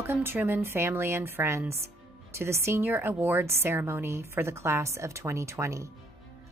Welcome, Truman family and friends, to the Senior Awards Ceremony for the Class of 2020.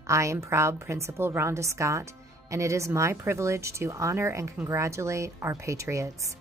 I am proud Principal Rhonda Scott, and it is my privilege to honor and congratulate our Patriots.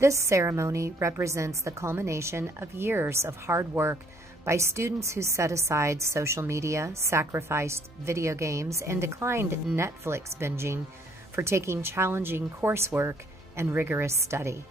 This ceremony represents the culmination of years of hard work by students who set aside social media, sacrificed video games, and declined Netflix binging for taking challenging coursework and rigorous study.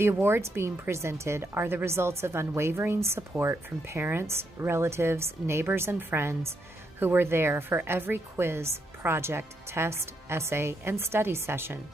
The awards being presented are the results of unwavering support from parents, relatives, neighbors, and friends who were there for every quiz, project, test, essay, and study session.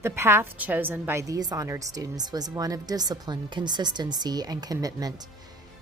The path chosen by these honored students was one of discipline, consistency, and commitment.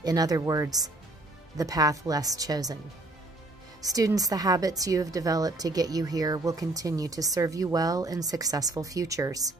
In other words, the path less chosen. Students, the habits you have developed to get you here will continue to serve you well in successful futures.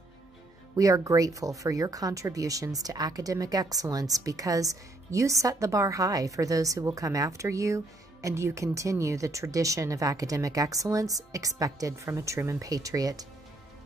We are grateful for your contributions to academic excellence because you set the bar high for those who will come after you and you continue the tradition of academic excellence expected from a Truman Patriot.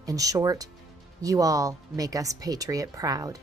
In short, you all make us Patriot proud.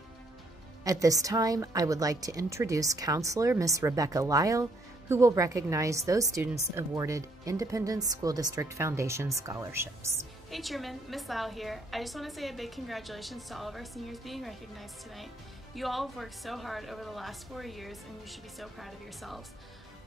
At this time, I would like to introduce Counselor Miss Rebecca Lyle, who will recognize those students awarded Independence School District Foundation scholarships. Hey Truman, Miss Lyle here. I just want to say a big congratulations to all of our seniors being recognized tonight. You all have worked so hard over the last four years and you should be so proud of yourselves.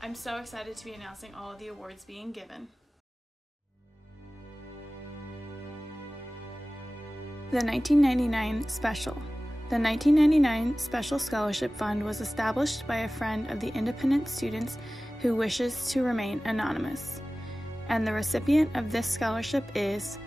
I'm so excited to be announcing all of the awards being given. The 1999 Special the 1999 Special Scholarship Fund was established by a friend of the independent students who wishes to remain anonymous. And the recipient of this scholarship is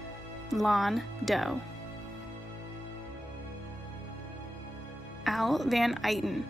Lon Doe. Al Van Eyten.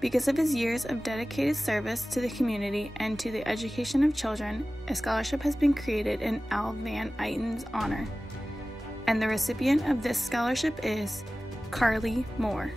Because of his years of dedicated service to the community and to the education of children, a scholarship has been created in Al Van Eyten's honor. And the recipient of this scholarship is Carly Moore.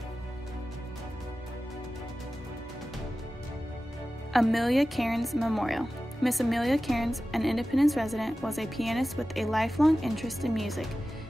Amelia Cairns Memorial. Miss Amelia Cairns, an Independence resident, was a pianist with a lifelong interest in music.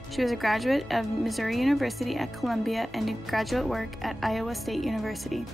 She was a graduate of Missouri University at Columbia and did graduate work at Iowa State University.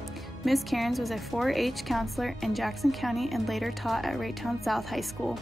Ms. Cairns was a 4 H counselor in Jackson County and later taught at Raytown South High School.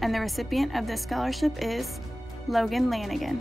And the recipient of this scholarship is Logan Lanigan.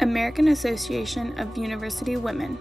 American Association of University Women.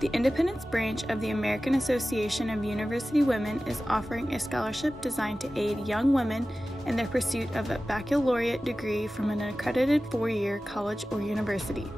The Independence branch of the American Association of University Women is offering a scholarship designed to aid young women in their pursuit of a baccalaureate degree from an accredited four year college or university,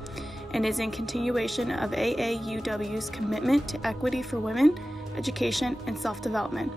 and is in continuation of AAUW's commitment to equity for women, education, and self development.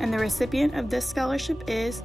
And the recipient of this scholarship is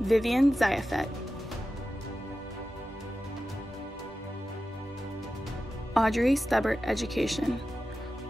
Vivian Ziafet. Audrey Stubbert Education.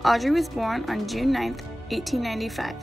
Audrey was born on June 9, 1895.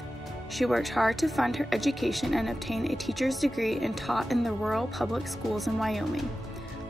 She worked hard to fund her education and obtain a teacher's degree and taught in the rural public schools in Wyoming.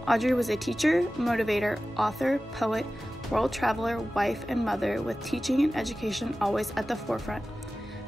Audrey was a teacher, motivator, author, poet, world traveler, wife, and mother, with teaching and education always at the forefront.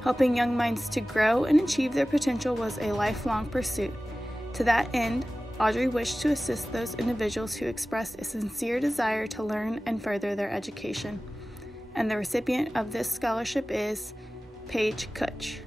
Helping young minds to grow and achieve their potential was a lifelong pursuit. To that end, Audrey wished to assist those individuals who expressed a sincere desire to learn and further their education. And the recipient of this scholarship is Paige Kutch.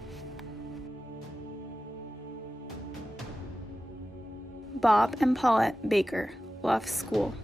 Bob and Paulette Baker, Luff School.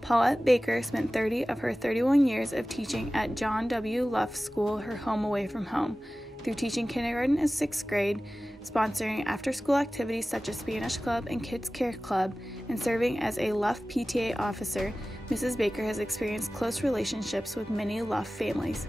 Paulette Baker spent 30 of her 31 years of teaching at John W. Luff School, her home away from home, through teaching kindergarten and sixth grade sponsoring after school activities such as Spanish Club and Kids Care Club, and serving as a Luff PTA officer, Mrs. Baker has experienced close relationships with many Luff families.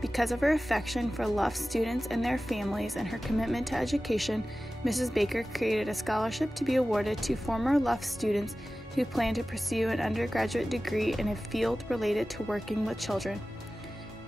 Because of her affection for Luff students and their families and her commitment to education, Mrs. Baker created a scholarship to be awarded to former Luff students who plan to pursue an undergraduate degree in a field related to working with children.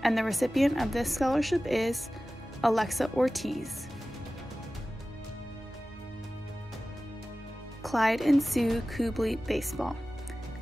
And the recipient of this scholarship is Alexa Ortiz. Clyde and Sue Kubley Baseball.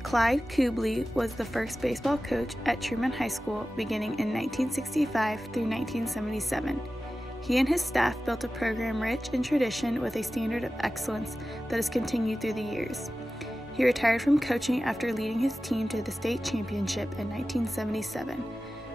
Clyde Kubley was the first baseball coach at Truman High School beginning in 1965 through 1977. He and his staff built a program rich in tradition with a standard of excellence that has continued through the years. He retired from coaching after leading his team to the state championship in 1977.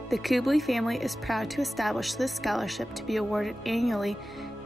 The Kubley family is proud to establish this scholarship to be awarded annually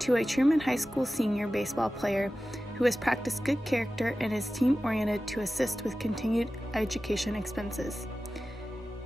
to a Truman High School senior baseball player who has practiced good character and is team oriented to assist with continued education expenses.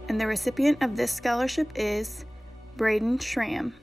And the recipient of this scholarship is Braden Schramm.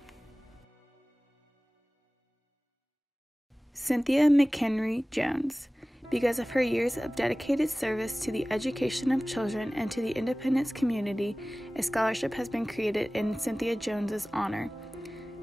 Cynthia McHenry Jones. Because of her years of dedicated service to the education of children and to the Independence community, a scholarship has been created in Cynthia Jones's honor.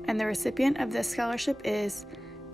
And the recipient of this scholarship is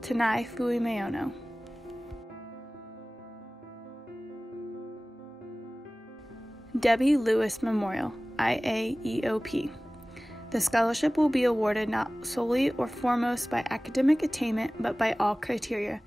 Tanai Fuimeono. Debbie Lewis Memorial, IAEOP. The scholarship will be awarded not solely or foremost by academic attainment, but by all criteria.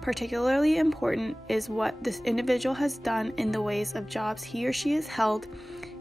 Particularly important is what this individual has done in the ways of jobs he or she has held,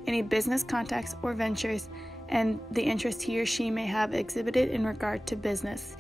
any business contacts or ventures, and the interest he or she may have exhibited in regard to business.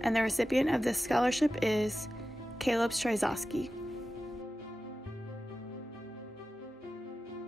And the recipient of this scholarship is Caleb Stryzowski.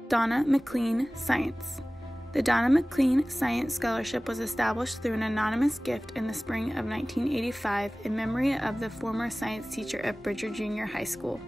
Donna McLean Science. The Donna McLean Science Scholarship was established through an anonymous gift in the spring of 1985 in memory of the former science teacher at Bridger Junior High School.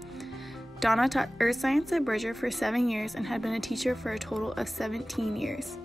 Donna taught earth science at Bridger for seven years and had been a teacher for a total of 17 years.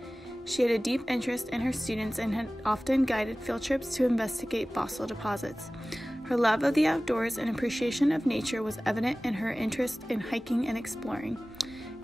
She had a deep interest in her students and had often guided field trips to investigate fossil deposits. Her love of the outdoors and appreciation of nature was evident in her interest in hiking and exploring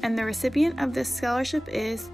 and the recipient of this scholarship is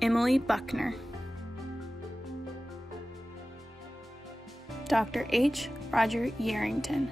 Emily Buckner. Dr. H. Roger Yarrington.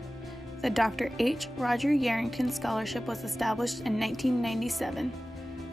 The Dr. H. Roger Yarrington Scholarship was established in 1997,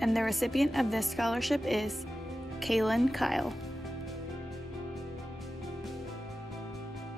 and the recipient of this scholarship is Kaylin Kyle.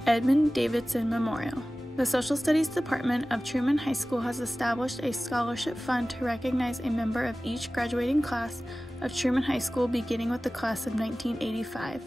Edmund Davidson Memorial. The Social Studies Department of Truman High School has established a scholarship fund to recognize a member of each graduating class of Truman High School beginning with the class of 1985.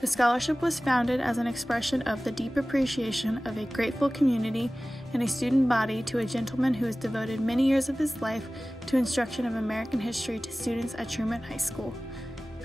The scholarship was founded as an expression of the deep appreciation of a grateful community and a student body to a gentleman who has devoted many years of his life to instruction of American history to students at Truman High School.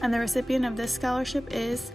And the recipient of this scholarship is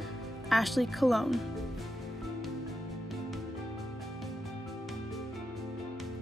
Ashley Cologne.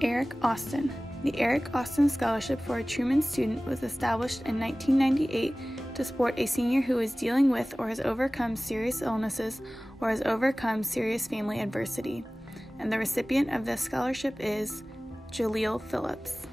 Eric Austin. The Eric Austin Scholarship for a Truman Student was established in 1998 to support a senior who is dealing with or has overcome serious illnesses or has overcome serious family adversity. And the recipient of this scholarship is Jaleel Phillips.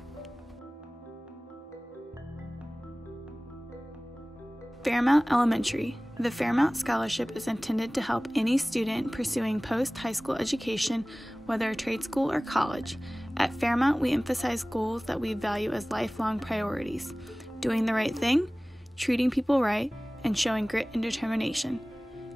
Fairmount Elementary. The Fairmount Scholarship is intended to help any student pursuing post high school education, whether a trade school or college, at Fairmount, we emphasize goals that we value as lifelong priorities doing the right thing, treating people right, and showing grit and determination.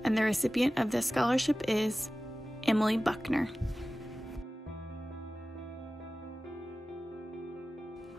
And the recipient of this scholarship is Emily Buckner.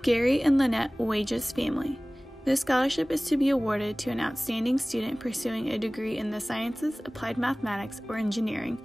Gary and Lynette Wages family. This scholarship is to be awarded to an outstanding student pursuing a degree in the sciences, applied mathematics, or engineering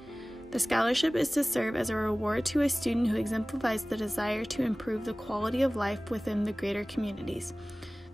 the scholarship is to serve as a reward to a student who exemplifies the desire to improve the quality of life within the greater communities.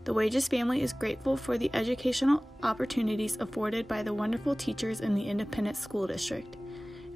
The Wages family is grateful for the educational opportunities afforded by the wonderful teachers in the Independent School District.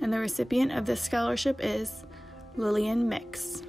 And the recipient of this scholarship is Lillian Mix.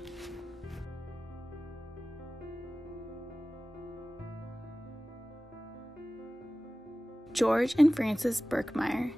George and Frances Berkmeyer.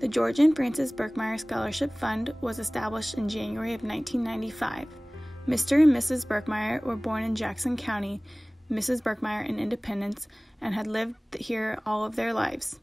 The George and Frances Berkmeyer Scholarship Fund was established in January of 1995. Mr. and Mrs. Berkmeyer were born in Jackson County, Mrs. Berkmeyer in Independence, and had lived here all of their lives.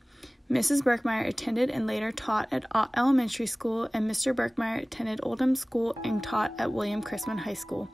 Mrs. Berkmeyer attended and later taught at Elementary School, and Mr. Berkmeyer attended Oldham School and taught at William Chrisman High School.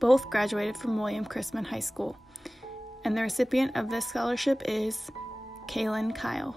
Both graduated from William Chrisman High School. And the recipient of this scholarship is Kaylin Kyle.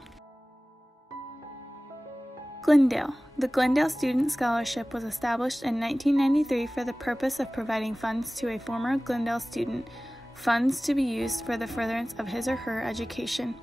Glendale. The Glendale Student Scholarship was established in 1993 for the purpose of providing funds to a former Glendale student, funds to be used for the furtherance of his or her education.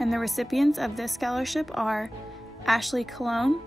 And the recipients of this scholarship are Ashley Cologne,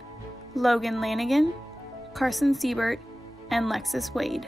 Logan Lanigan, Carson Siebert, and Lexis Wade.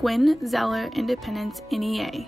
Gwen Zeller Independence NEA.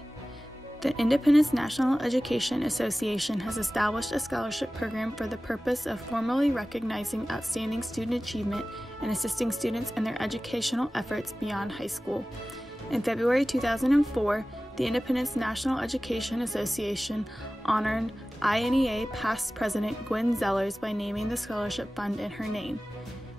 The Independence National Education Association has established a scholarship program for the purpose of formally recognizing outstanding student achievement and assisting students in their educational efforts beyond high school. In February 2004, the Independence National Education Association honored INEA past president Gwen Zellers by naming the scholarship fund in her name.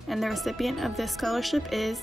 And the recipient of this scholarship is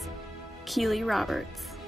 Keely Roberts.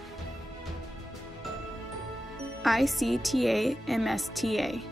ICTA MSTA.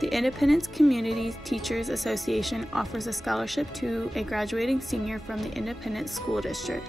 The Independence Community Teachers Association offers a scholarship to a graduating senior from the Independence School District,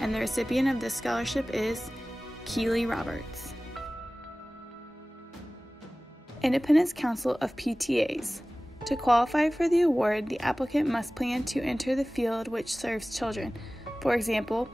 and the recipient of this scholarship is Keely Roberts. Independence Council of PTAs. To qualify for the award, the applicant must plan to enter the field which serves children, for example,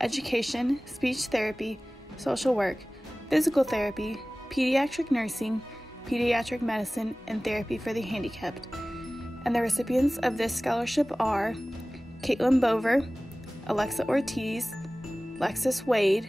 education, speech therapy, social work, physical therapy, pediatric nursing, pediatric medicine, and therapy for the handicapped. And the recipients of this scholarship are Caitlin Bover, Alexa Ortiz, Lexis Wade,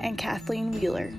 and Kathleen Wheeler.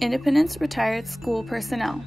Independence Retired School Personnel.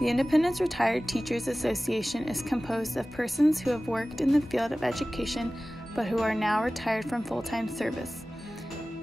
The Independence Retired Teachers Association is composed of persons who have worked in the field of education but who are now retired from full time service.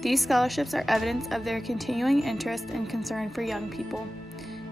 These scholarships are evidence of their continuing interest and concern for young people,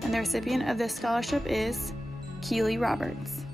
and the recipient of this scholarship is Keely Roberts.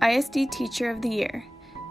ISD Teacher of the Year.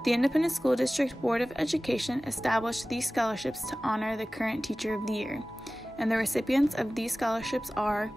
The Independent School District Board of Education established these scholarships to honor the current Teacher of the Year, and the recipients of these scholarships are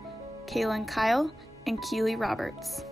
Kaylin Kyle and Keely Roberts.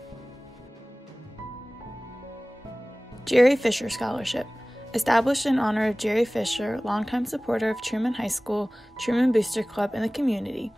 Jerry Fisher Scholarship. Established in honor of Jerry Fisher, longtime supporter of Truman High School, Truman Booster Club, and the community.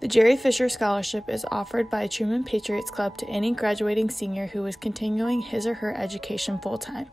The Jerry Fisher Scholarship is offered by Truman Patriots Club to any graduating senior who is continuing his or her education full time.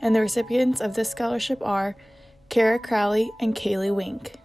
And the recipients of this scholarship are Kara Crowley and Kaylee Wink.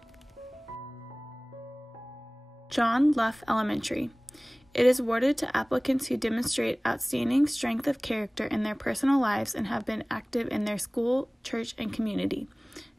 John Luff Elementary. It is awarded to applicants who demonstrate outstanding strength of character in their personal lives and have been active in their school, church, and community.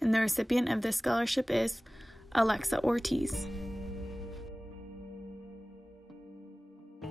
And the recipient of this scholarship is Alexa Ortiz.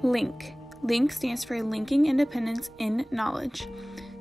LINK. LINK stands for Linking Independence in Knowledge.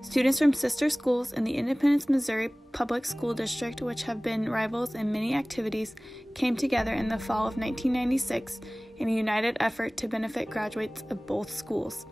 Students from sister schools in the Independence, Missouri Public School District, which have been rivals in many activities, came together in the fall of 1996 in a united effort to benefit graduates of both schools.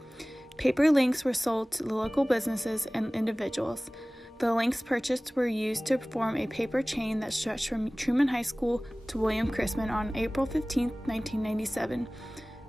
Paper links were sold to the local businesses and individuals. The links purchased were used to form a paper chain that stretched from Truman High School to William Chrisman on April 15, 1997.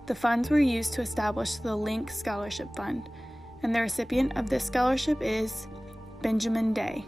The funds were used to establish the Link Scholarship Fund, and the recipient of this scholarship is Benjamin Day.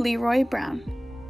Leroy Brown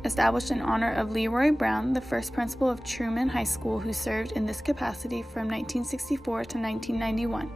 established in honor of Leroy Brown, the first principal of Truman High School who served in this capacity from 1964 to 1991.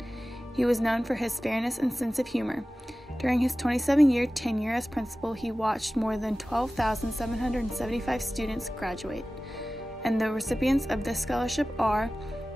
He was known for his fairness and sense of humor. During his 27 year tenure as principal, he watched more than 12,775 students graduate. And the recipients of this scholarship are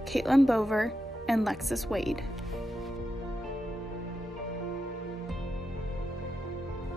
Caitlin Bover and Lexis Wade.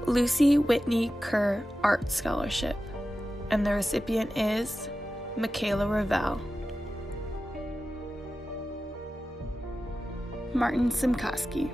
Lucy Whitney Kerr Art Scholarship, and the recipient is Michaela Ravel. Martin Simkoski.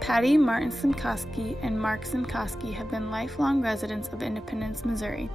Patty Martin Simkoski and Mark Simkoski have been lifelong residents of Independence, Missouri.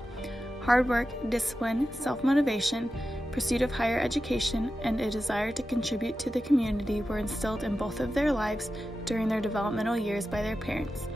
Hard work, discipline, self motivation, pursuit of higher education, and a desire to contribute to the community were instilled in both of their lives during their developmental years by their parents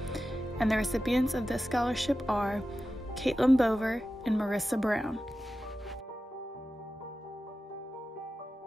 and the recipients of this scholarship are Caitlin Bover and Marissa Brown.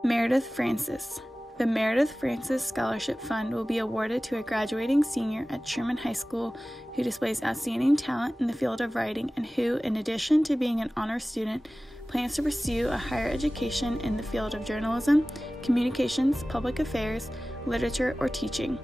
Meredith Francis. The Meredith Francis Scholarship Fund will be awarded to a graduating senior at Truman High School who displays outstanding talent in the field of writing and who, in addition to being an honor student, plans to pursue a higher education in the field of journalism, communications, public affairs, literature, or teaching.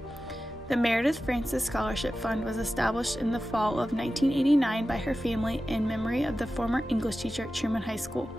The Meredith Francis Scholarship Fund was established in the fall of 1989 by her family in memory of the former English teacher at Truman High School.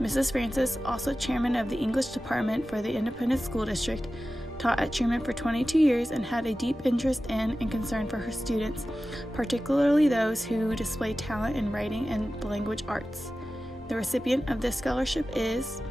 Mrs. Francis, also chairman of the English department for the Independent School District, taught at Truman for 22 years and had a deep interest in and concern for her students, particularly those who display talent in writing and the language arts. The recipient of this scholarship is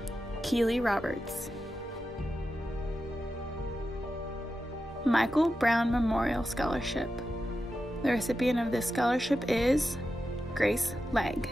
Keely Roberts. Michael Brown Memorial Scholarship. The recipient of this scholarship is Grace Legg.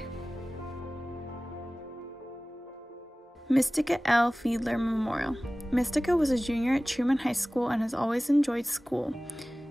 Mystica L. Fiedler Memorial. Mystica was a junior at Truman High School and has always enjoyed school.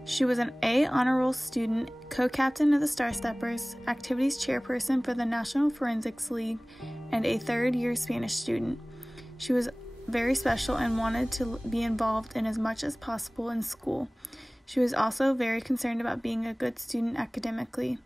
She was an A honor roll student, co captain of the Star Steppers, activities chairperson for the National Forensics League, and a third year Spanish student. She was very special and wanted to be involved in as much as possible in school. She was also very concerned about being a good student academically.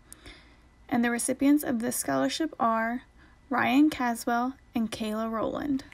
And the recipients of this scholarship are Ryan Caswell and Kayla Rowland.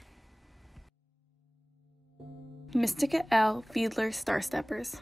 Mystica L. Fiedler Star Steppers.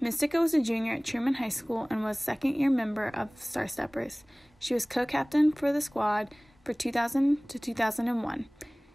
Mystica was a junior at Truman High School and was second year member of Star Steppers. She was co captain for the squad for 2000 to 2001.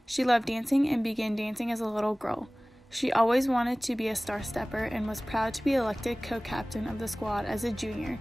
She loved dancing and began dancing as a little girl. She always wanted to be a star stepper and was proud to be elected co captain of the squad as a junior.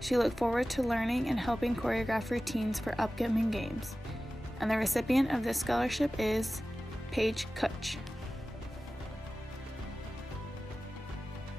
She looked forward to learning and helping choreograph routines for upcoming games. And the recipient of this scholarship is Paige Kutch.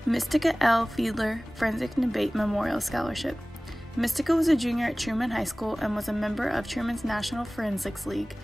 Mystica L. Fiedler Forensic Debate Memorial Scholarship. Mystica was a junior at Truman High School and was a member of Truman's National Forensics League.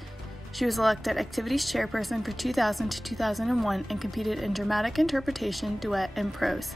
She was elected Activities Chairperson for 2000 to 2001 and competed in dramatic interpretation, duet, and prose.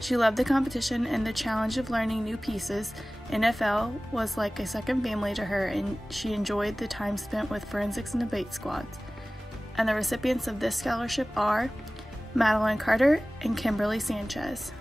She loved the competition and the challenge of learning new pieces. NFL was like a second family to her, and she enjoyed the time spent with forensics and debate squads. And the recipients of this scholarship are Madeline Carter and Kimberly Sanchez.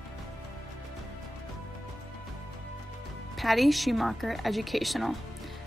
Patty Schumacher Educational.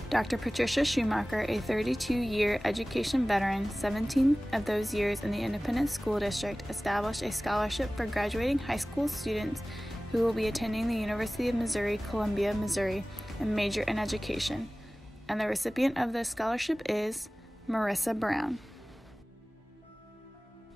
Dr. Patricia Schumacher, a 32 year education veteran, 17 of those years in the Independent School District, established a scholarship for graduating high school students who will be attending the University of Missouri Columbia, Missouri, and major in education. And the recipient of this scholarship is Marissa Brown.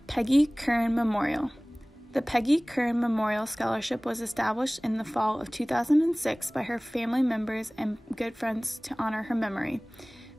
Peggy Curran Memorial. The Peggy Kern Memorial Scholarship was established in the fall of 2006 by her family members and good friends to honor her memory.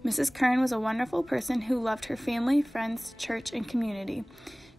Mrs. Kern was a wonderful person who loved her family, friends, church, and community.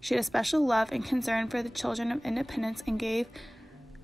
She had a special love and concern for the children of Independence and gave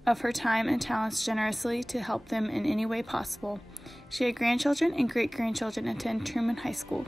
of her time and talents generously to help them in any way possible. She had grandchildren and great grandchildren attend Truman High School.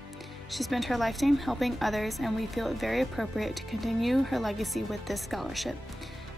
She spent her lifetime helping others, and we feel it very appropriate to continue her legacy with this scholarship.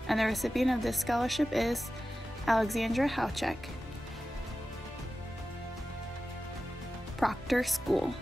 And the recipient of this scholarship is Alexandra Hauchek. Proctor School.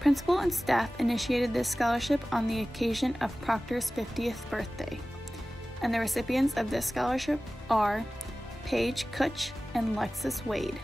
Principal and staff initiated this scholarship on the occasion of Proctor's 50th birthday. And the recipients of this scholarship are Paige Kutch and Lexus Wade.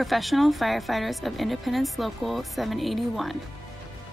Professional Firefighters of Independence Local 781,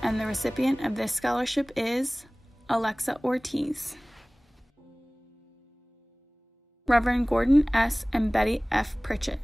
and the recipient of this scholarship is Alexa Ortiz. Reverend Gordon S. and Betty F. Pritchett.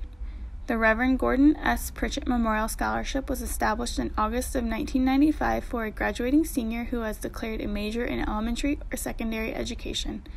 The Reverend Gordon S. Pritchett Memorial Scholarship was established in August of 1995 for a graduating senior who has declared a major in elementary or secondary education.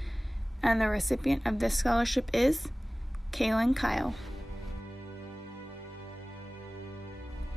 And the recipient of this scholarship is Kaylin Kyle.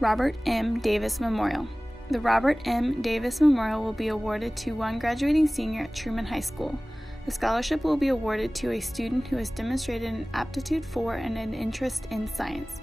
Robert M. Davis Memorial. The Robert M. Davis Memorial will be awarded to one graduating senior at Truman High School. The scholarship will be awarded to a student who has demonstrated an aptitude for and an interest in science.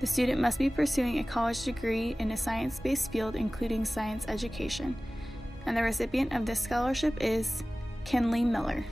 The student must be pursuing a college degree in a science based field, including science education. And the recipient of this scholarship is Kenley Miller.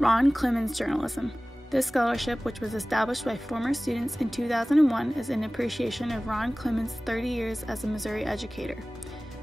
Ron Clemens Journalism. This scholarship, which was established by former students in 2001, is in appreciation of Ron Clements' 30 years as a Missouri educator.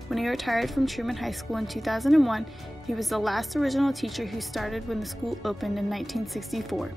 When he retired from Truman High School in 2001, he was the last original teacher who started when the school opened in 1964.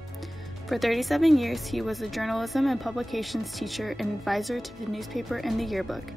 For 37 years, he was a journalism and publications teacher and advisor to the newspaper and the yearbook.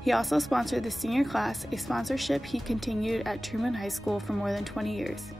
He also sponsored the senior class, a sponsorship he continued at Truman High School for more than 20 years.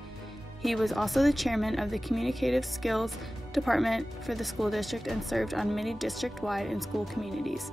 He was also the chairman of the Communicative Skills Department for the school district and served on many district wide and school communities.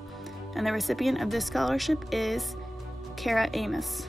And the recipient of this scholarship is Kara Amos.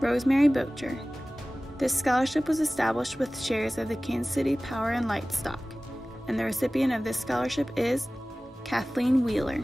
Rosemary Bocher. This scholarship was established with shares of the Kansas City Power and Light stock, and the recipient of this scholarship is Kathleen Wheeler.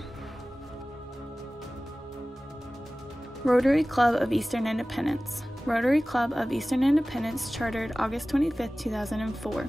Rotary Club of Eastern Independence. Rotary Club of Eastern Independence chartered August 25, 2004.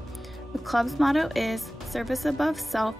The club's motto is Service above self,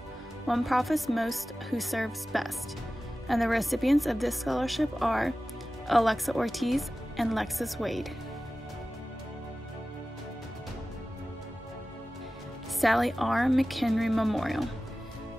one profits most who serves best. And the recipients of this scholarship are Alexa Ortiz and Lexus Wade. Sally R. McHenry Memorial.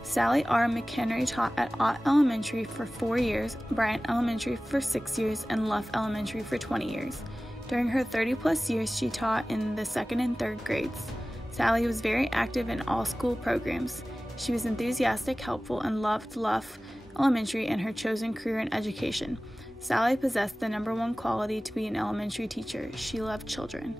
Sally R. McHenry taught at Ott Elementary for four years, Bryant Elementary for six years, and Luff Elementary for 20 years. During her 30 plus years, she taught in the second and third grades. Sally was very active in all school programs. She was enthusiastic, helpful, and loved Luff Elementary and her chosen career in education. Sally possessed the number one quality to be an elementary teacher she loved children.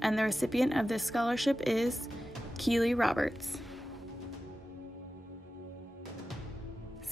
And the recipient of this scholarship is Keely Roberts.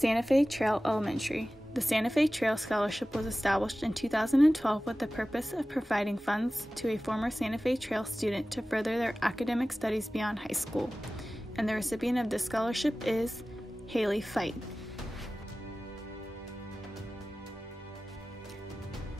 Santa Fe Trail Elementary. The Santa Fe Trail Scholarship was established in 2012 with the purpose of providing funds to a former Santa Fe Trail student to further their academic studies beyond high school. And the recipient of this scholarship is Haley Fight.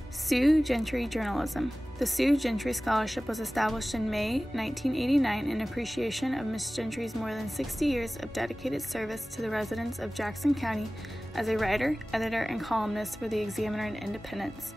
Sue Gentry Journalism. The Sue Gentry Scholarship was established in May 1989 in appreciation of Miss Gentry's more than 60 years of dedicated service to the residents of Jackson County as a writer, editor, and columnist for the Examiner and Independence.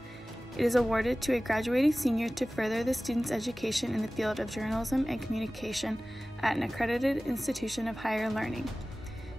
It is awarded to a graduating senior to further the student's education in the field of journalism and communication at an accredited institution of higher learning.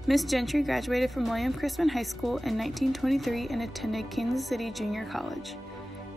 Miss Gentry graduated from William Chrisman High School in 1923 and attended Kansas City Junior College.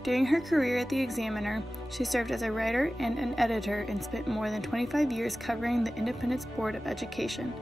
During her career at the Examiner, she served as a writer and an editor and spent more than 25 years covering the Independence Board of Education.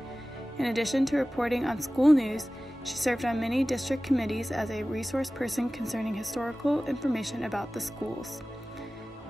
In addition to reporting on school news, she served on many district committees as a resource person concerning historical information about the schools.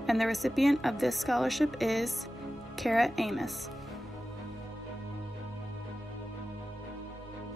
And the recipient of this scholarship is Kara Amos.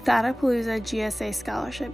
Thadapalooza GSA Scholarship.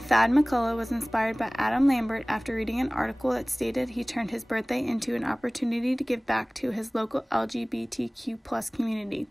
Thad McCullough was inspired by Adam Lambert after reading an article that stated he turned his birthday into an opportunity to give back to his local LGBTQ community.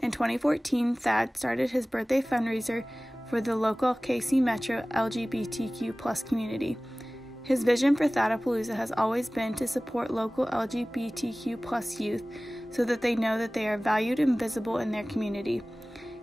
In 2014, Thad started his birthday fundraiser for the local KC Metro LGBTQ community. His vision for Thadapalooza has always been to support local LGBTQ youth so that they know that they are valued and visible in their community.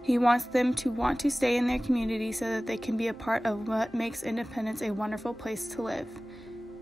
He wants them to want to stay in their community so that they can be a part of what makes Independence a wonderful place to live.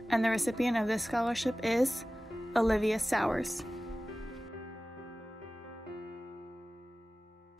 And the recipient of this scholarship is Olivia Sowers.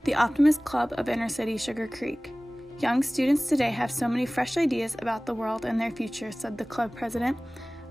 The Optimist Club of Inner City Sugar Creek. Young students today have so many fresh ideas about the world and their future, said the club president.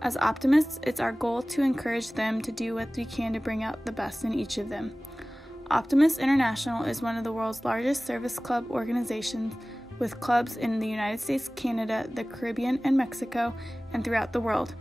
As optimists, it's our goal to encourage them to do what we can to bring out the best in each of them. Optimist International is one of the world's largest service club organizations with clubs in the United States, Canada, the Caribbean, and Mexico, and throughout the world.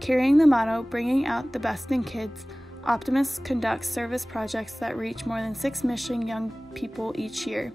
Carrying the motto, Bringing Out the Best in Kids, Optimist conducts service projects that reach more than 6 million young people each year.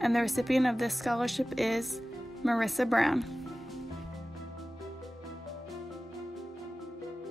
And the recipient of this scholarship is Marissa Brown.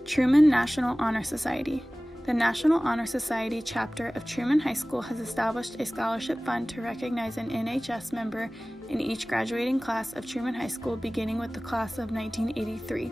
Truman National Honor Society. The National Honor Society chapter of Truman High School has established a scholarship fund to recognize an NHS member in each graduating class of Truman High School beginning with the class of 1983.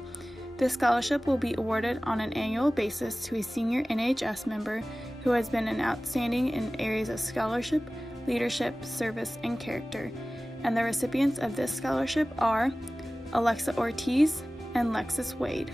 This scholarship will be awarded on an annual basis to a senior NHS member who has been an outstanding in areas of scholarship, leadership, service, and character. And the recipients of this scholarship are Alexa Ortiz and Lexus Wade.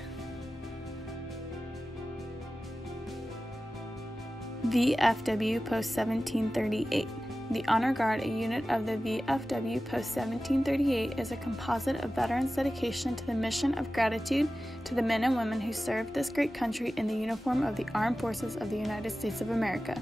VFW Post 1738. The Honor Guard, a unit of the VFW Post 1738, is a composite of veterans' dedication to the mission of gratitude to the men and women who served this great country in the uniform of the Armed Forces of the United States of America.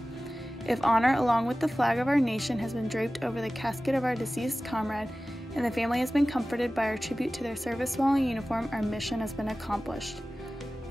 If honor, along with the flag of our nation, has been draped over the casket of our deceased comrade, and the family has been comforted by our tribute to their service while in uniform, our mission has been accomplished.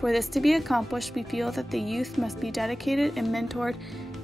For this to be accomplished, we feel that the youth must be dedicated and mentored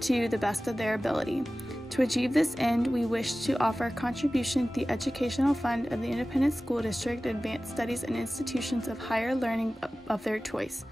to the best of their ability. To achieve this end, we wish to offer a contribution to the Educational Fund of the Independent School District Advanced Studies and institutions of higher learning of their choice.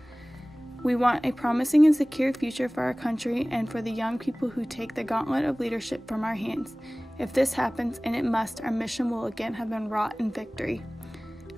We want a promising and secure future for our country and for the young people who take the gauntlet of leadership from our hands. If this happens, and it must, our mission will again have been wrought in victory.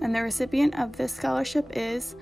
And the recipient of this scholarship is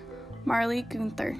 Marley Gunther.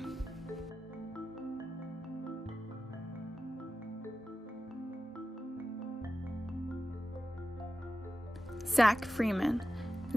Zach Freeman.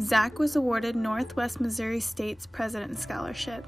Zach was awarded Northwest Missouri State's President Scholarship.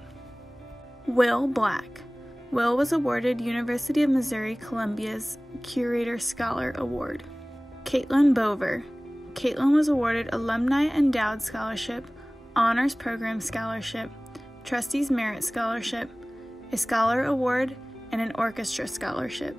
Will Black. Will was awarded University of Missouri Columbia's Curator Scholar Award. Caitlin Bover. Caitlin was awarded Alumni Endowed Scholarship, Honors Program Scholarship, Trustees Merit Scholarship, a Scholar Award, and an Orchestra Scholarship.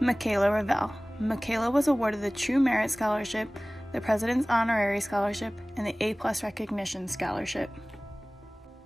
Michaela Ravel. Michaela was awarded the True Merit Scholarship, the President's Honorary Scholarship, and the A Plus Recognition Scholarship.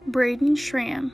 Braden Schramm.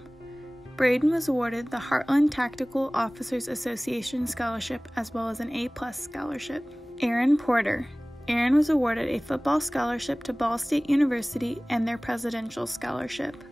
Braden was awarded the Heartland Tactical Officers Association Scholarship as well as an A Plus Scholarship. Aaron Porter. Aaron was awarded a football scholarship to Ball State University and their presidential scholarship.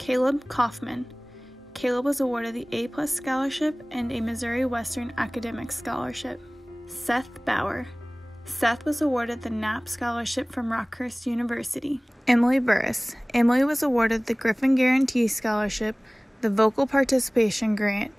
Caleb Kaufman. Caleb was awarded the A Plus Scholarship and a Missouri Western Academic Scholarship. Seth Bauer. Seth was awarded the Knapp Scholarship from Rockhurst University. Emily Burris. Emily was awarded the Griffin Guarantee Scholarship, the Vocal Participation Grant,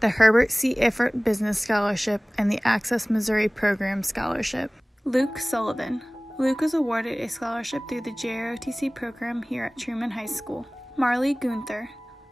the Herbert C. Iffert Business Scholarship, and the Access Missouri Program Scholarship. Luke Sullivan. Luke was awarded a scholarship through the JROTC program here at Truman High School. Marley Gunther.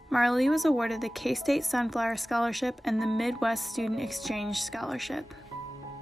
Marley was awarded the K State Sunflower Scholarship and the Midwest Student Exchange Scholarship.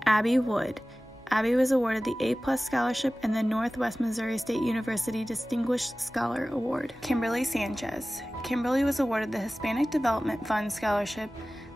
Abby Wood. Abby was awarded the A Plus Scholarship and the Northwest Missouri State University Distinguished Scholar Award. Kimberly Sanchez. Kimberly was awarded the Hispanic Development Fund Scholarship,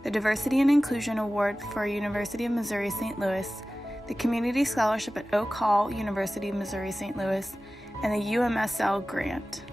the Diversity and Inclusion Award for University of Missouri St. Louis, the Community Scholarship at Oak Hall, University of Missouri St. Louis, and the UMSL Grant.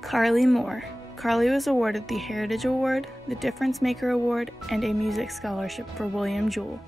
Carly Moore. Carly was awarded the Heritage Award, the Difference Maker Award, and a Music Scholarship for William Jewell.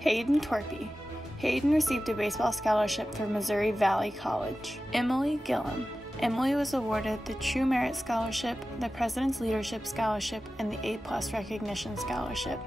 Hayden Torpy. Hayden received a baseball scholarship for Missouri Valley College. Emily Gillum. Emily was awarded the True Merit Scholarship, the President's Leadership Scholarship, and the A Plus Recognition Scholarship.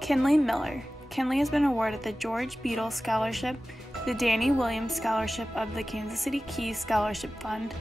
Kinley Miller. Kinley has been awarded the George Beadle Scholarship, the Danny Williams Scholarship of the Kansas City Keys Scholarship Fund,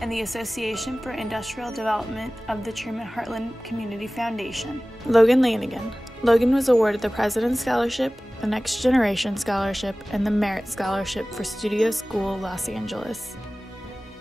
and the Association for Industrial Development of the Truman Heartland Community Foundation. Logan Lanigan. Logan was awarded the President's Scholarship, the Next Generation Scholarship, and the Merit Scholarship for Studio School Los Angeles.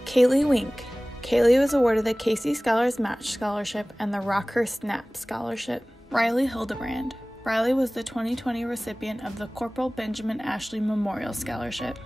Kaylee Wink. Kaylee was awarded the KC Scholars Match Scholarship and the Rockhurst Knapp Scholarship. Riley Hildebrand. Riley was the 2020 recipient of the Corporal Benjamin Ashley Memorial Scholarship.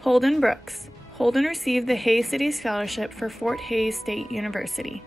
Holden Brooks. Holden received the Hays City Scholarship for Fort Hays State University.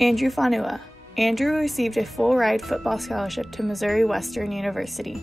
Andrew Fanua. Andrew received a full ride football scholarship to Missouri Western University.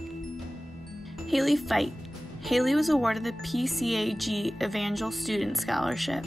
Haley Fight. Haley was awarded the PCAG Evangel Student Scholarship.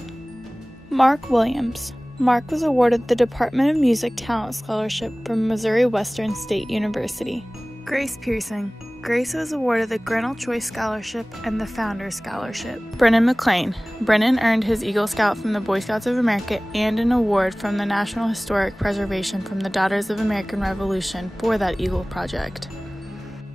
Mark Williams. Mark was awarded the Department of Music Talent Scholarship from Missouri Western State University. Grace Pearson. Grace was awarded the Grinnell Choice Scholarship and the Founder Scholarship. Brennan McLean. Brennan earned his Eagle Scout from the Boy Scouts of America and an award from the National Historic Preservation from the Daughters of American Revolution for that Eagle project.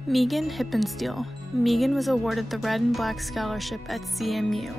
Megan Hippensteel. Megan was awarded the Red and Black Scholarship at CMU.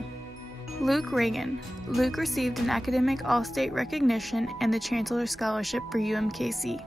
Luke Reagan. Luke received an academic All State recognition and the Chancellor Scholarship for UMKC.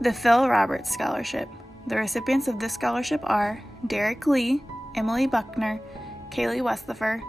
The Phil Roberts Scholarship. The recipients of this scholarship are Derek Lee, Emily Buckner, Kaylee Westlifer,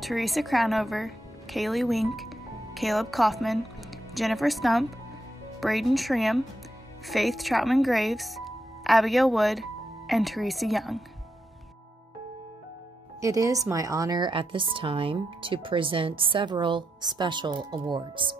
Teresa Crownover, Kaylee Wink, Caleb Kaufman, Jennifer Stump, Braden Schramm, Faith Troutman Graves, Abigail Wood, and Teresa Young. It is my honor at this time to present several special awards.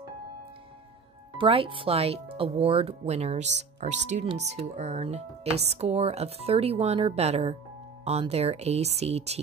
Bright Flight Award winners are students who earn a score of 31 or better on their ACT.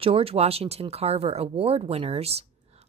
George Washington Carver Award winners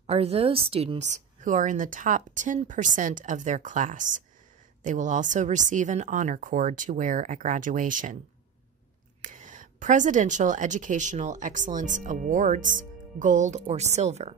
are those students who are in the top 10% of their class. They will also receive an honor cord to wear at graduation. Presidential Educational Excellence Awards, gold or silver.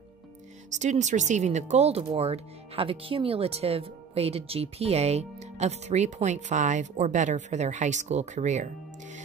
Students receiving the Gold Award have a cumulative weighted GPA of 3.5 or better for their high school career.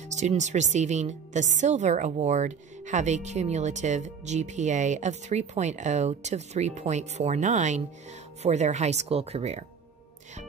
Students receiving the Silver Award have a cumulative GPA of 3.0 to 3.49 for their high school career.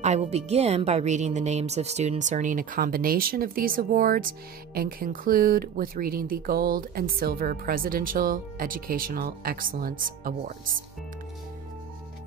I will begin by reading the names of students earning a combination of these awards and conclude with reading the Gold and Silver Presidential Educational Excellence Awards.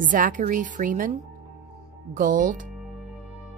Zachary Freeman, Gold,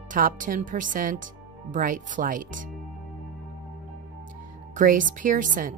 Top 10%, Bright Flight. Grace Pearson,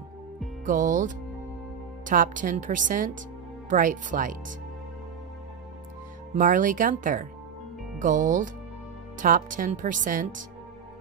Gold, Top 10%, Bright Flight. Marley Gunther, Gold, Top 10%,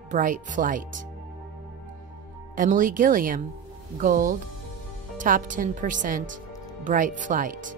Bright Flight. Emily Gilliam, Gold, Top 10%, Bright Flight.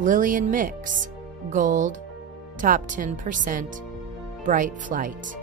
Lillian Mix, Gold, Top 10%, Bright Flight.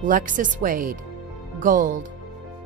Lexus Wade, Gold,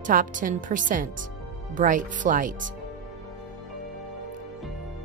Top 10%, Bright Flight.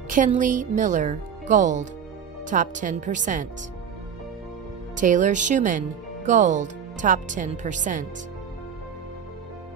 Kenley Miller, Gold, Top 10%. Taylor Schumann, Gold, Top 10%.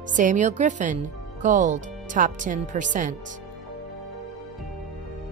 Samuel Griffin, Gold, Top 10%.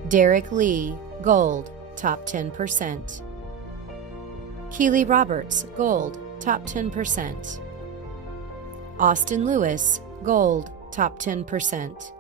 Derek Lee, Gold, Top 10%. Keeley Roberts, Gold, Top 10%. Austin Lewis, Gold, Top 10%.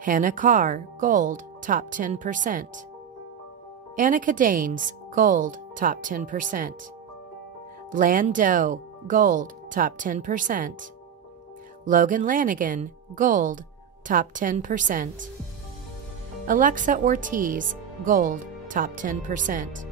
Hannah Carr, Gold, Top 10%. Annika Danes, Gold, Top 10%. Lando, Gold, Top 10%. Logan Lanigan, Gold, Top 10%. Alexa Ortiz, Gold, Top 10%.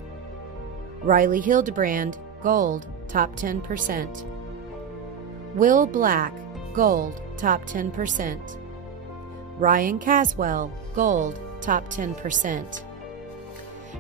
Riley Hildebrand, Gold, Top 10%. Will Black, Gold, Top 10%. Ryan Caswell, Gold, Top 10%.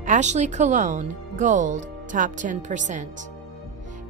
Ashley Cologne, Gold, Top 10%.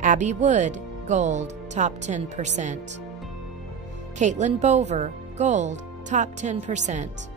Abby Wood, Gold, Top 10%. Caitlin Bover, Gold, Top 10%.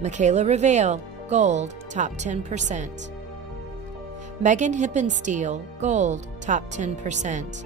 Michaela Revale, Gold, Top 10%. Megan Hippensteel, Gold, Top 10%.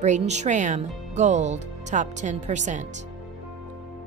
Braden Schramm, Gold, Top 10%.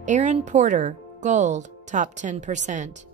Aaron Porter, Gold, Top 10%.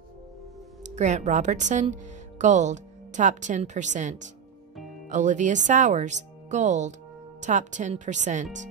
Grant Robertson, Gold, Top 10%. Olivia Sowers, Gold, Top 10%.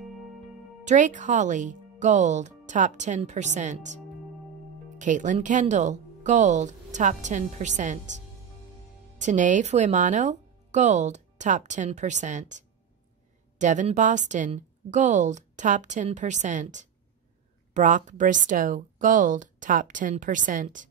Drake Holly, Gold, Top 10%. Caitlin Kendall, Gold, Top 10%. Tanae Fuemano, Gold, Top 10%. Devin Boston, Gold, Top 10%. Brock Bristow, Gold, Top 10%.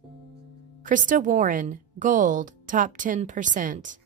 Krista Warren, Gold, Top 10%.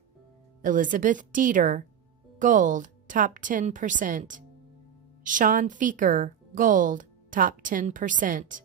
Elizabeth Dieter, Gold, Top 10%. Sean Feeker, Gold, Top 10%.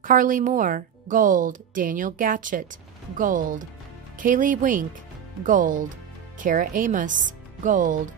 Carly Moore, Gold. Daniel Gatchett, Gold. Kaylee Wink, Gold. Kara Amos, Gold.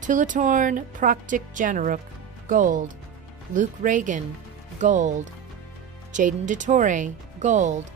Tulatorn Proctic Janaruk, Gold. Luke Reagan, Gold. Jaden DeTore, Gold.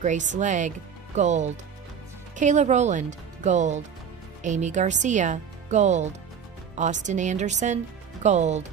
Grace Legg, Gold. Kayla Rowland, Gold. Amy Garcia, Gold. Austin Anderson, Gold.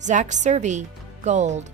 Zach Servey, Gold.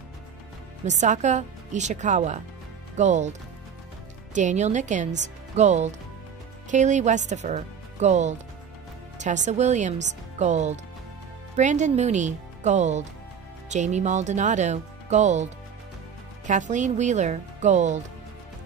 Masaka Ishikawa, Gold. Daniel Nickens, Gold. Kaylee Westifer, Gold. Tessa Williams, Gold. Brandon Mooney, Gold. Jamie Maldonado, Gold. Kathleen Wheeler, Gold.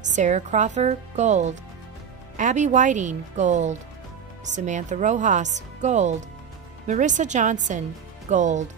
Sarah Crawford, Gold. Abby Whiting, Gold. Samantha Rojas, Gold. Marissa Johnson, Gold.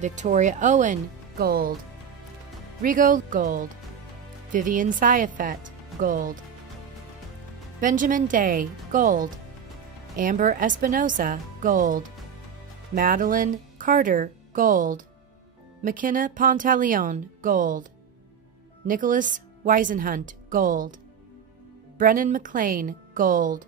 Victoria Owen, Gold. Rigo, Gold. Vivian Sayafet, Gold. Benjamin Day, Gold. Amber Espinosa, Gold. Madeline Carter, Gold. McKenna Pantaleon, gold. Nicholas Weisenhunt, gold. Brennan McLean, gold.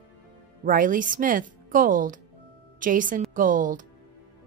Riley Smith, gold. Jason, gold.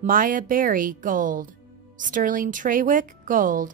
Maya Berry, gold. Sterling Treywick, gold.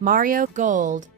Mario, gold.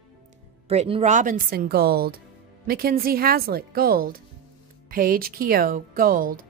Britton Robinson, gold. Mackenzie Hazlitt, gold. Paige Keogh, gold.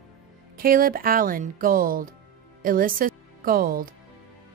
Caleb Allen, gold. Alyssa, gold.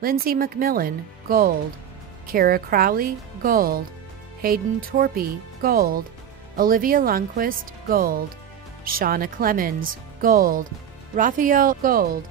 Lindsay McMillan, gold. Kara Crowley, gold. Hayden Torpy, gold. Olivia Lundquist, gold. Shauna Clemens, gold. Raphael, gold.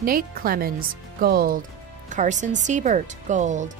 Nate Clemens, gold. Carson Siebert, gold.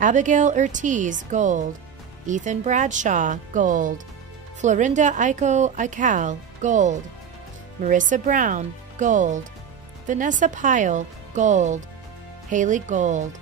Abigail Ortiz, gold. Ethan Bradshaw, gold. Florinda Aiko Aikal, gold. Marissa Brown, gold. Vanessa Pyle, gold. Haley Gold.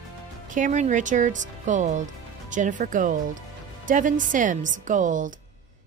Cameron Richards, gold. Jennifer Gold. Devin Sims, gold.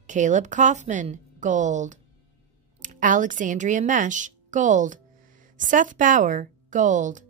Caleb Kaufman, gold. Alexandria Mesh, gold. Seth Bauer, gold.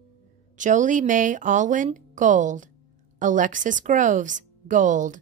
Jolie Mae Alwyn, gold. Alexis Groves, gold.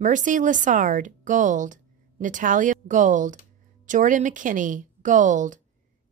Mercy Lassard, gold. Natalia, gold. Jordan McKinney, gold.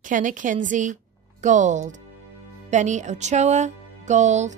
Kenna Kinsey, gold. Benny Ochoa, gold.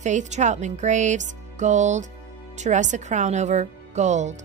Faith Troutman Graves, gold. Teresa Crownover, gold.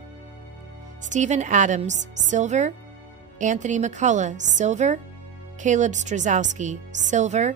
Stephen Adams, silver. Anthony McCullough, silver. Caleb Strzowski, silver.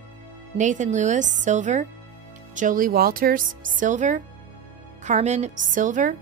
Nathan Lewis, silver. Jolie Walters, silver. Carmen, silver.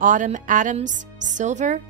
Autumn Adams, silver.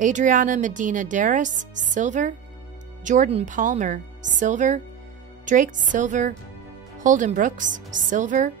Adriana Medina Darris, silver. Jordan Palmer, silver. Drake, silver. Holden Brooks, silver.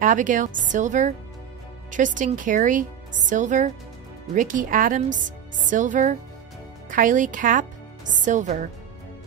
Abigail, silver. Tristan Carey, silver. Ricky Adams, silver. Kylie Cap, silver.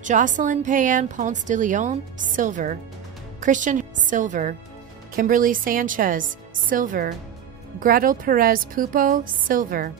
Jocelyn Payan Ponce de Leon, silver. Christian, silver. Kimberly Sanchez, silver. Gretel Perez Pupo, silver.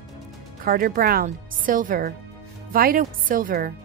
Carter Brown, silver. Vita, silver.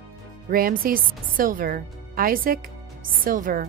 Ramses, silver. Isaac, silver.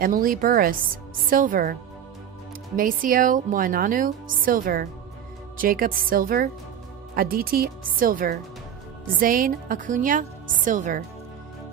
Emily Burris, silver. Maceo Moananu, silver. Jacob, silver. Aditi, silver. Zane Acuna, silver.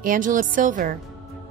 Angela, silver.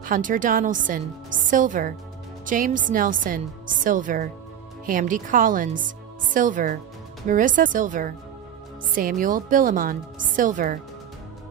Hunter Donaldson, silver. James Nelson, silver. Hamdi Collins, silver. Marissa, silver. Samuel Billimon, silver.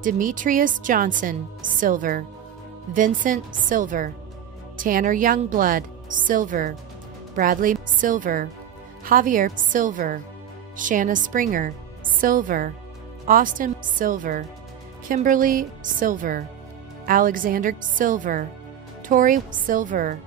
Demetrius Johnson, silver. Vincent, silver. Tanner Youngblood, silver. Bradley, silver. Javier, silver. Shanna Springer, silver. Austin, silver. Kimberly, silver. Alexander, silver. Tori, silver.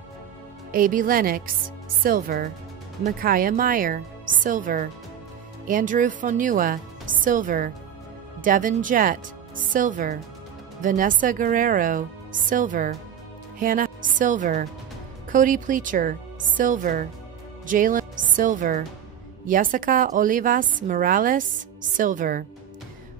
A.B. Lennox, silver. Micaiah Meyer, silver. Andrew Fonua, silver. Devin Jett, silver. Vanessa Guerrero, silver. Hannah, silver. Cody Pleacher, silver. Jalen, silver. Jessica Olivas Morales, silver.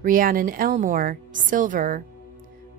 Rhiannon Elmore, silver.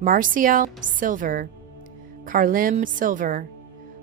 Marcial, silver. Carlim, silver.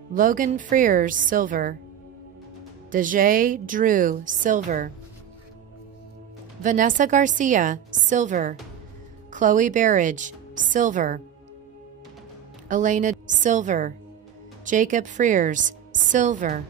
Logan Freers, silver. Dejay Drew, silver. Vanessa Garcia, silver. Chloe Barrage, silver. Elena, silver. Jacob Freers, silver.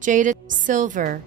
Jada, silver.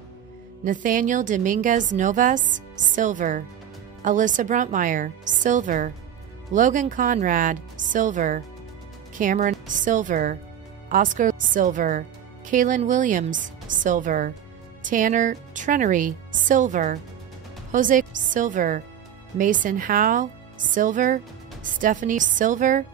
Nathaniel Dominguez Novas, silver. Alyssa Bruntmeyer, silver. Logan Conrad, silver. Cameron, silver. Oscar, silver. Kaylin Williams, silver. Tanner Trenery, silver. Jose, silver. Mason Howe, silver. Stephanie, silver.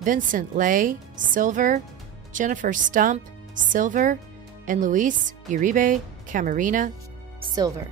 Vincent Lay, silver. Jennifer Stump, silver. And Luis Uribe Camarina, silver.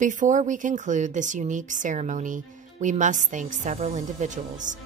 Before we conclude this unique ceremony, we must thank several individuals.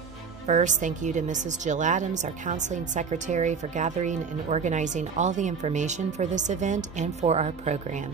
First, thank you to Mrs. Jill Adams, our counseling secretary, for gathering and organizing all the information for this event and for our program.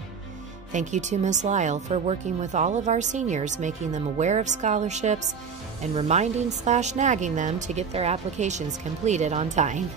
Thank you to Ms. Lyle for working with all of our seniors, making them aware of scholarships and reminding slash nagging them to get their applications completed on time.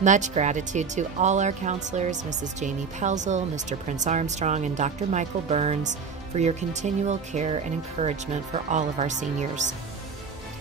Much gratitude to all our counselors, Mrs. Jamie Pelzel, Mr. Prince Armstrong, and Dr. Michael Burns, for your continual care and encouragement for all of our seniors.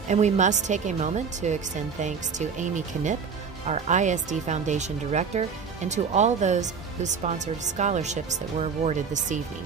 And we must take a moment to extend thanks to Amy Knipp, our ISD Foundation Director, and to all those who sponsored scholarships that were awarded this evening.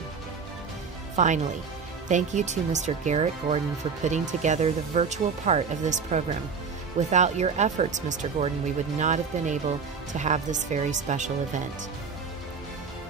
Finally, thank you to Mr. Garrett Gordon for putting together the virtual part of this program. Without your efforts, Mr. Gordon, we would not have been able to have this very special event.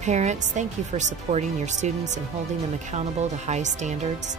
Parents, thank you for supporting your students and holding them accountable to high standards.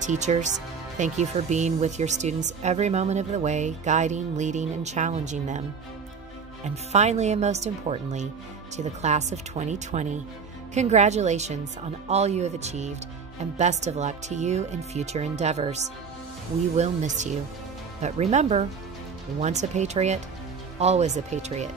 Teachers, thank you for being with your students every moment of the way, guiding, leading, and challenging them. And finally, and most importantly, to the class of 2020, congratulations on all you have achieved and best of luck to you in future endeavors. We will miss you. But remember, once a patriot, always a patriot.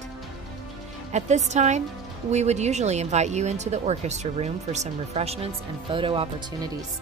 At this time, we would usually invite you into the orchestra room for some refreshments and photo opportunities.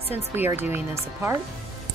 Since we are doing this apart,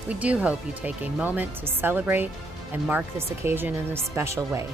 we do hope you take a moment to celebrate and mark this occasion in a special way.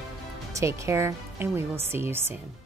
Take care, and we will see you soon.